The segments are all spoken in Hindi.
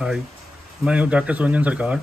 हाय, मैं हूँ डॉक्टर सुरंजन सरकार।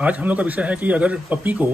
आज हम लोग का विषय है कि अगर पपी को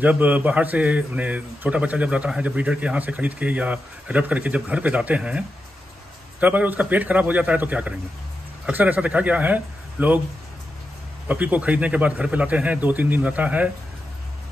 जब बाहर से मैंने छोटा बच्चा जब रहता है, जब ब्रीडर के यहाँ से खरीद के या अडप्ट करके जब घर पे लाते हैं, तब अगर उसका पेट खराब हो जाता है तो क्या करेंगे? अक्सर ऐसा देखा गया है, लोग पपी को खरीदने के बाद घर पे लाते हैं दो तीन दिन रहता है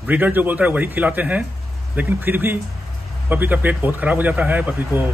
ब्रीडर जो बोलता है वही खिलाते हैं, लेकिन फिर भी पपी का पेट बहुत खराब हो जाता है, पपी को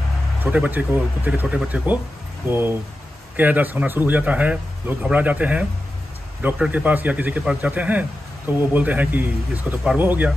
छोटे बच्चे को, कुत्ते के छोटे बच्चे को वो दस्त होना शुरू हो जाता है, लोग घबरा जाते हैं, डॉक्टर के पास या किसी के पास जाते हैं तो वो बोलते हैं कि इसको तो पार्वो हो गया,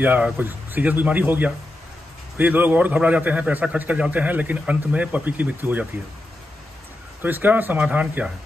या कुछ सीरियस बीमारी हो गया। फिर लोग और घबरा जाते हैं, पैसा खर्च कर जाते हैं, लेकिन अंत में पपी की मृत्यु हो जाती है। तो इसका समाधान क्या है?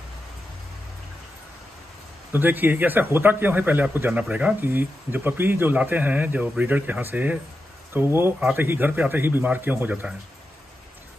तो देखिए ऐसा होता क्यों है, पहले आपको जानना पड़ेगा कि जो पपी जो लाते हैं, जो ब्रीडर के यहाँ से तो वो आते ही, घर पे आते ही बीमार क्यों हो जाता है?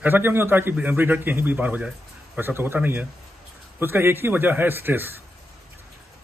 ऐसा क्यों नहीं होता कि ब्रीडर के ही बीमार हो जाए? वैसा तो होता नहीं है। उसका एक ही वजह है स्ट्रेस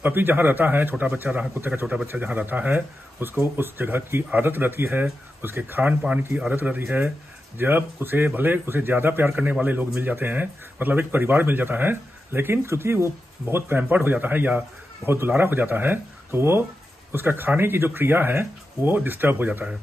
पपी जहाँ रहता है, छोटा बच्चा रहा, कुत्ते का छोटा बच्चा जहाँ रहता है, उसको उस जगह की आदत रहती है, उसके खान पान की आदत रहती है। जब उसे, भले उसे ज़्यादा प्यार करने वाले लोग मिल जाते हैं मतलब एक परिवार मिल जाता है, लेकिन क्योंकि वो बहुत पैम्पर्ड हो जाता है या बहुत दुलारा हो जाता है तो वो उसका खाने की जो क्रिया है, वो डिस्टर्ब हो जाता है।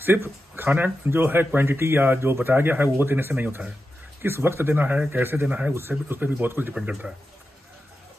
सिर्फ़ खाना जो है क्वांटिटी या जो बताया गया है, वो देने से नहीं होता है। किस वक्त देना है, कैसे देना है, उससे उस पर भी बहुत कुछ डिपेंड करता है।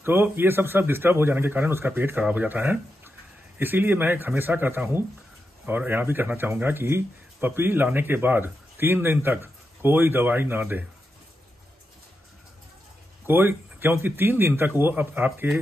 तो ये सब सब डिस्टर्ब हो जाने के कारण उसका पेट खराब हो जाता है। इसीलिए मैं हमेशा कहता हूँ, और यहाँ भी कहना चाहूँगा कि पपी लाने के बाद तीन दिन तक कोई दवाई ना दे। कोई क्योंकि तीन दिन तक वो अब आपके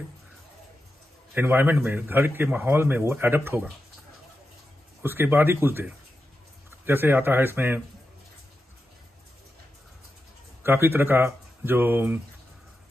एनवायरमेंट में, घर के माहौल में वो एडप्ट होगा। उसके बाद ही कुछ दे। जैसे आता है इसमें काफ़ी तरह का जो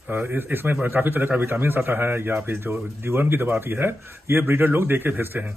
इस, इसमें काफ़ी तरह का विटामिन आता है या फिर जो डिवर्म की दवा आती है ये ब्रीडर लोग दे के भेजते हैं।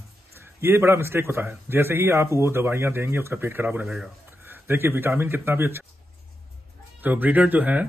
ये बड़ा मिस्टेक होता है। जैसे ही आप वो दवाइयाँ देंगे उसका पेट खराब होने लगेगा। देखिए विटामिन कितना भी अच्छा तो ब्रीडर जो है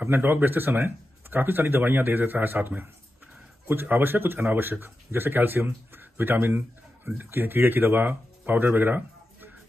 अपना डॉग बेचते समय काफ़ी सारी दवाइयाँ दे देता है साथ में। कुछ आवश्यक कुछ अनावश्यक। जैसे कैल्शियम विटामिन कीड़े की दवा पाउडर वगैरह।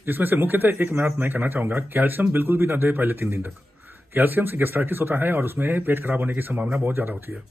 जिसमें से मुख्यतः एक मैं मैं कहना चाहूँगा कैल्शियम बिल्कुल भी ना दे पहले तीन दिन तक। कैल्शियम से गेस्ट्राइटिस होता है और उसमें पेट खराब होने की संभावना बहुत ज़्यादा होती है।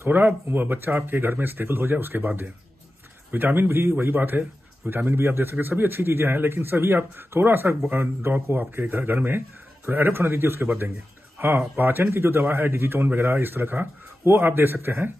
थोड़ा बच्चा आपके घर में स्टेबल हो जाए, उसके बाद दें। विटामिन भी वही बात है। विटामिन भी आप दे सकते सभी अच्छी चीज़ें हैं, लेकिन सभी आप थोड़ा सा डॉग को आपके घर घर में थोड़ा एडेप्ट होने दीजिए, उसके बाद देंगे। हाँ पाचन की जो दवा है डिजिटोन वगैरह, इस तरह का, वो आप दे सकते हैं।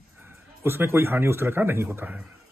उसमें कोई हानि उस तरह का नहीं होता है।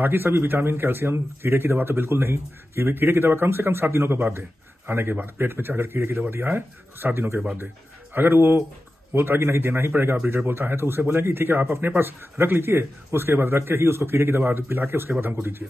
बाकी सभी विटामिन, कैल्शियम, कीड़े की दवा तो बिल्कुल नहीं। कि कीड़े की दवा कम से कम सात दिनों के बाद दें, आने के बाद। पेट में अगर कीड़े की दवा दिया है तो सात दिनों के बाद दें। अगर वो बोलता है कि नहीं, देना ही पड़ेगा ब्रीडर बोलता है तो उसे बोले कि ठीक है, आप अपने पास रख लीजिए, उसके बाद रख के ही उसको कीड़े की दवा पिला के उसके बाद हमको दीजिए।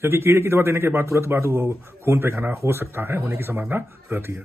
क्योंकि कीड़े की दवा देने के बाद तुरंत बाद वो खून पे खाना हो सकता है, होने की संभावना रहती है।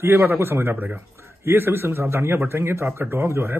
तो ये बात आपको समझना पड़ेगा। ये सभी सावधानियाँ बरतेंगे तो आपका डॉग जो है,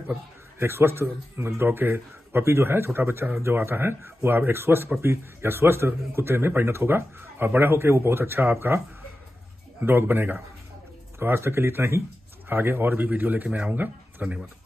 एक स्वस्थ डॉग के पपी जो है, छोटा बच्चा जो आता है, वो आप एक स्वस्थ पपी या स्वस्थ कुत्ते में परिणत होगा और बड़ा होकर वो बहुत अच्छा आपका डॉग बनेगा। तो आज तक के लिए इतना ही। आगे और भी वीडियो लेके मैं आऊँगा। धन्यवाद।